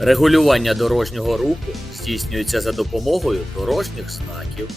Регулювання дорожнього руху здійснюється за допомогою дорожніх знаків,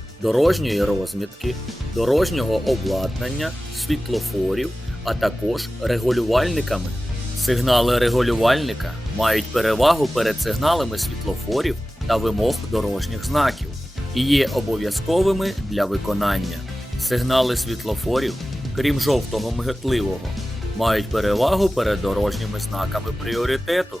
дорожньої розмітки, дорожнього обладнання, світлофорів, а також регулювальниками. Сигнали регулювальника мають перевагу перед сигналами світлофорів та вимог дорожніх знаків і є обов'язковими для виконання. Сигнали світлофорів, крім жовтого миготливого, мають перевагу перед дорожніми знаками пріоритету.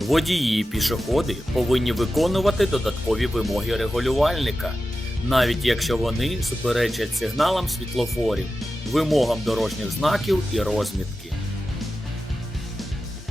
Водії і пішоходи повинні виконувати додаткові вимоги регулювальника, навіть якщо вони суперечать сигналам світлофорів, вимогам дорожніх знаків і розмітки.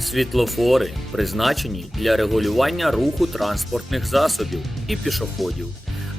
Світлофори призначені для регулювання руху транспортних засобів і пішоходів.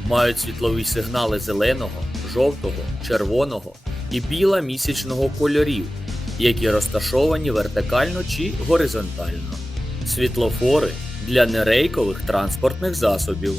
Мають світлові сигнали зеленого, жовтого, червоного і біла місячного кольорів, які розташовані вертикально чи горизонтально. Світлофори для нерейкових транспортних засобів.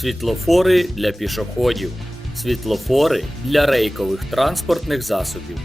Світлофори для пішоходів. Світлофори для рейкових транспортних засобів.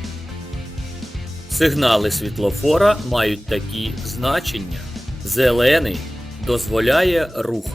Сигнали світлофора мають такі значення. Зелений дозволяє рух.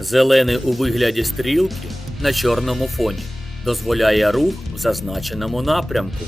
Зелений у вигляді стрілки на чорному фоні дозволяє рух в зазначеному напрямку.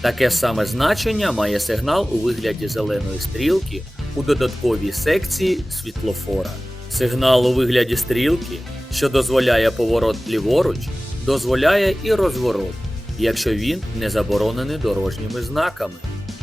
Таке саме значення має сигнал у вигляді зеленої стрілки у додатковій секції світлофора. Сигнал у вигляді стрілки, що дозволяє поворот ліворуч, дозволяє і розворот, якщо він не заборонений дорожніми знаками.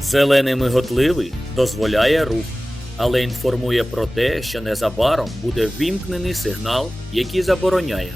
Зелений миготливий дозволяє рух, але інформує про те, що незабаром буде ввімкнений сигнал, який забороняє.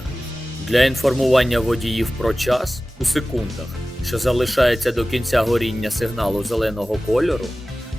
Для інформування водіїв про час у секундах, що залишається до кінця горіння сигналу зеленого кольору,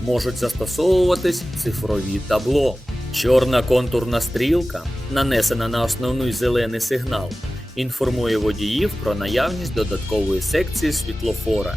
можуть застосовуватись цифрові табло. Чорна контурна стрілка, нанесена на основний зелений сигнал, інформує водіїв про наявність додаткової секції світлофора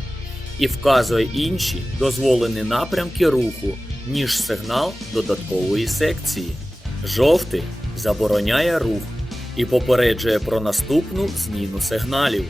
і вказує інші дозволені напрямки руху, ніж сигнал додаткової секції. Жовтий забороняє рух і попереджує про наступну зміну сигналів.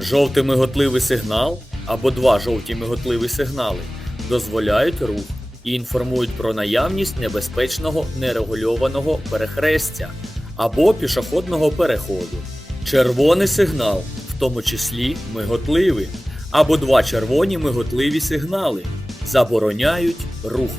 Жовтий миготливий сигнал або два жовті миготливі сигнали дозволяють рух і інформують про наявність небезпечного нерегульованого перехрестя або пішохідного переходу. Червоний сигнал, в тому числі миготливий, або два червоні миготливі сигнали забороняють рух.